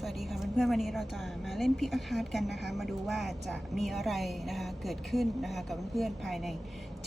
สวัสดีค่ะเพื่อนๆวันนี้เราจะมาเล่นพิกอาคาดกันนะคะ มาดูว่าจะมีอะไรนะคะเกิดขึ้นนะคะกับเพื่อนๆภายใน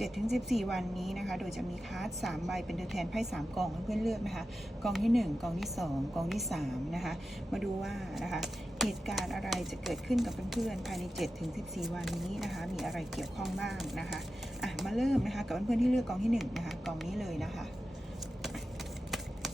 7-14 วันนี้นะคะ โดยจะมีคาร์ด3ใบเป็นตัวแทนไพ่3กล่องเพื่อนเลือกนะคะกล่องที่ 1กล่องที่ 2กล่องที่3นะคะมาดูว่านะคะเหตุการณ์อะไรจะเกิดขึ้นกับเพื่อนๆภายใน 7-14 วันนี้นะคะ มีอะไรเกี่ยวข้องบ้างนะคะอะมาเริ่มนะคะกับเพื่อนๆที่เลือกกล่องที่1นะคะกล่องนี้เลยนะคะ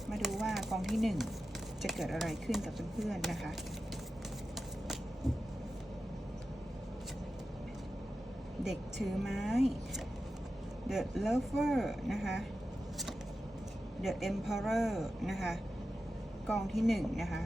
มาดูว่ากล่องที่ 1 จะเกิดอะไรขึ้นกับเพื่อนๆนะคะ เด็กถือไม้ The Lover นะคะ The Emperor นะคะกองที่หนึ่งนะคะ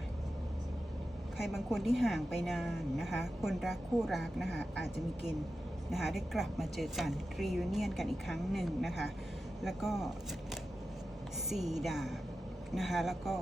ใครบางคนที่ห่างไปนานนะคะ คนรักคู่รักนะคะ อาจจะมีเกณฑ์นะคะได้กลับมาเจอกัน reunion กันอีกครั้งหนึ่งนะคะ แล้วก็สี่ดาบนะคะ แล้วก็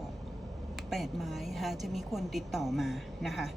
แปดไม้นะคะจะมีคนติดต่อมานะคะ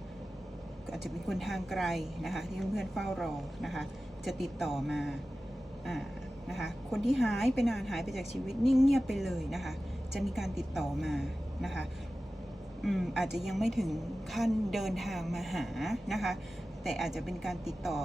อาจจะเป็นคนทางไกลนะคะที่เพื่อนๆเฝ้ารอนะคะจะติดต่อมาอ่านะคะคนที่หายไปนานหายไปจากชีวิตนิ่งเงียบไปเลยนะคะจะมีการติดต่อมานะคะอืมอาจจะยังไม่ถึงขั้นเดินทางมาหานะคะแต่อาจจะเป็นการติดต่อ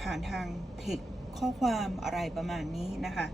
ผ่านทางเทค ข้อความอะไรประมาณนี้นะคะ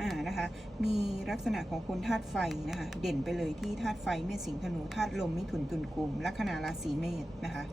อ่านะคะมีลักษณะของคนธาตุไฟนะคะเด่นไปเลยที่ธาตุไฟเมษสิงห์ธนูธาตุลมมิถุนตุลกุมลัคนาราศีเมษนะคะ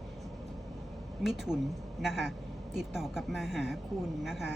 มิถุนนะคะติดต่อกลับมาหาคุณนะคะ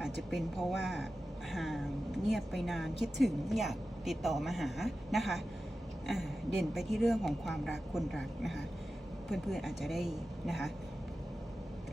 อาจจะเป็นเพราะว่าห่างเงียบไปนานคิดถึงอยากติดต่อมาหานะคะอ่าเด่นไปที่เรื่องของความรักคนรักนะคะ เพื่อนๆอาจจะได้นะคะ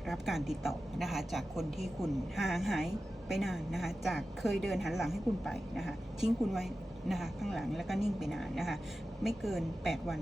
รับการติดต่อนะคะ จากคนที่คุณห่างหายไปนานนะคะ จากเคยเดินหันหลังให้คุณไปนะคะ ทิ้งคุณไว้นะคะ ข้างหลังแล้วก็นิ่งไปนานนะคะ ไม่เกิน 8 วัน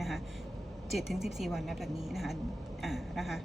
นะคะ7ถึง14วันนับจากนี้นะคะอ่านะคะ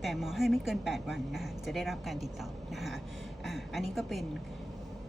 แต่หมอให้ไม่เกิน 8 วันนะคะ จะได้รับการติดต่อนะคะอ่าอันนี้ก็เป็น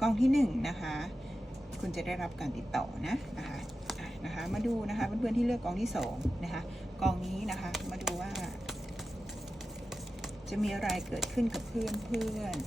กองที่1นะคะ คุณจะได้รับการติดต่อนะนะคะอะนะคะ มาดูนะคะเพื่อนๆที่เลือกกองที่2นะคะกองนี้นะคะ มาดูว่า จะมีอะไรเกิดขึ้นกับเพื่อนเพื่อน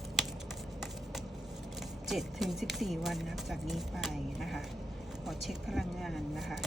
7ถึง14วันนับจากนี้ไปนะคะ ขอเช็คพลังงานนะคะ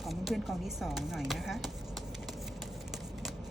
ของเพื่อนกองที่2หน่อยนะคะ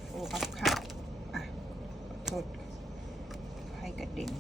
โอ้อัพค่ะอะขอโทษให้กระเด็น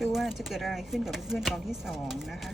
ดูว่าจะเกิดอะไรขึ้นกับเพื่อนกองที่2นะคะ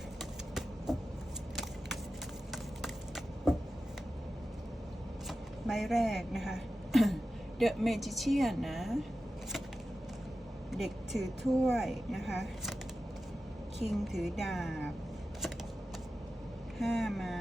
ใบแรกนะคะ The Magician นะ เด็กถือถ้วยนะคะ King ถือดาบ ห้าไม้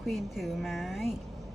Queen ถือไม้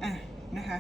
อะ นะคะ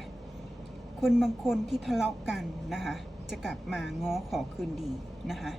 คนบางคนที่ทะเลาะกันนะคะ จะกลับมาง้อขอคืนดีนะคะ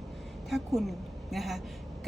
ถ้าคุณนะคะ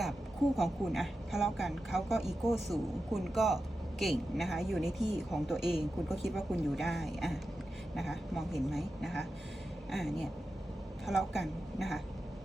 กับคู่ของคุณอะทะเลาะกันเขาก็อีโก้สูง คุณก็ เก่งนะคะ อยู่ในที่ของตัวเอง คุณก็คิดว่าคุณอยู่ได้อะนะคะ มองเห็นไหมนะคะ อ่าเนี่ยทะเลาะกันนะคะ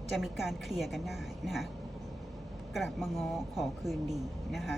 จะมีการเคลียร์กันได้นะคะ กลับมาง้อขอคืนดีนะคะ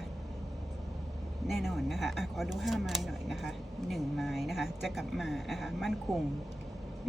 แน่นอนนะคะอะขอดูห้าไม้หน่อยนะคะหนึ่งไม้นะคะ จะกลับมานะคะ มั่นคง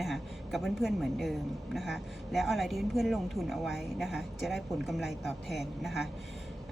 นะคะกับเพื่อนๆเหมือนเดิมนะคะ แล้วอะไรที่เพื่อนๆลงทุนเอาไว้นะคะ จะได้ผลกำไรตอบแทนนะคะ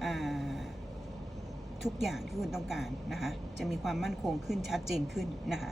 อ่า ทุกอย่างที่คุณต้องการนะคะ จะมีความมั่นคงขึ้นชัดเจนขึ้นนะคะ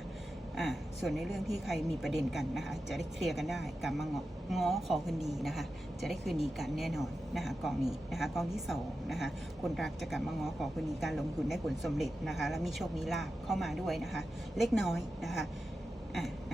อ่าส่วนในเรื่องที่ใครมีประเด็นกันนะคะ จะได้เคลียร์กันได้กลับมาง้องอขอคืนดีนะคะ จะได้คืนดีกันแน่นอนนะคะกองนี้นะคะกองที่สองนะคะคนรักจะกลับมาง้อขอคืนดีการลงทุนได้ผลสมเร็จนะคะ แล้วมีโชคมีลาบเข้ามาด้วยนะคะ เล็กน้อยนะคะ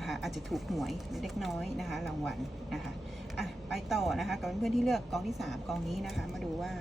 นะคะอาจจะถูกหวยเล็กน้อยนะคะ รางวัลนะคะอะไปต่อนะคะกับเพื่อนที่เลือกกองที่สามกองนี้นะคะ มาดูว่า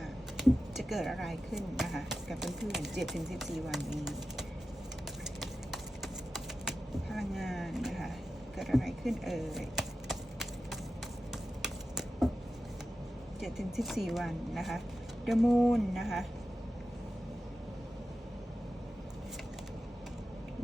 จะเกิดอะไรขึ้นนะคะ กับเพื่อนๆเจ็ดถึงสิบสี่วันนี้พลังงานนะคะ เกิดอะไรขึ้นเอ่ยเจ็ดถึงสิบสี่วันนะคะ The Moon นะคะ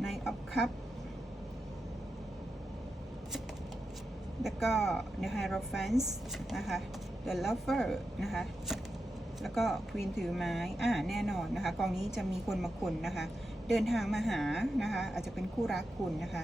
Knight of Cup แล้วก็ The Hierophant นะคะ The Lover นะคะ แล้วก็ Queen ถือไม้ อ่า แน่นอนนะคะ กองนี้จะมีคนมาคุณนะคะ เดินทางมาหานะคะ อาจจะเป็นคู่รักคุณนะคะ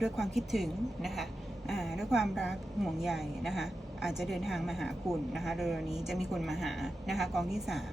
ด้วยความคิดถึงนะคะ อ่า ด้วยความรักห่วงใยนะคะ อาจจะเดินทางมาหาคุณนะคะเร็วนี้จะมีคนมาหานะคะ กองที่สาม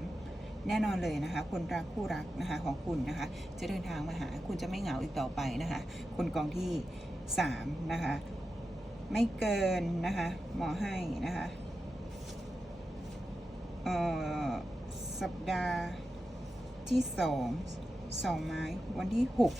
แน่นอนเลยนะคะ คนรักคู่รักนะคะของคุณนะคะ จะเดินทางมาหาคุณจะไม่เหงาอีกต่อไปนะคะ คนกองที่สามนะคะ ไม่เกินนะคะ หมอให้นะคะเอ่อสัปดาห์ที่สองสองไม้ วันที่หก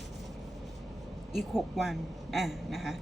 อีกหกวันอะนะคะ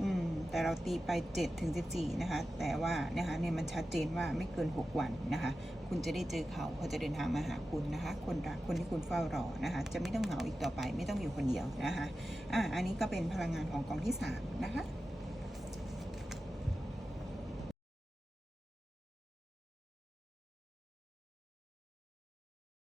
อืมแต่เราตีไปเจ็ดถึงสิบสี่นะคะ แต่ว่านะคะเนี่ยมันชัดเจนว่าไม่เกินหกวันนะคะ คุณจะได้เจอเขาเขาจะเดินทางมาหาคุณนะคะ คนรักคนที่คุณเฝ้ารอนะคะ จะไม่ต้องเหงาอีกต่อไป ไม่ต้องอยู่คนเดียวนะคะอะอันนี้ก็เป็นพลังงานของกองที่สามนะคะ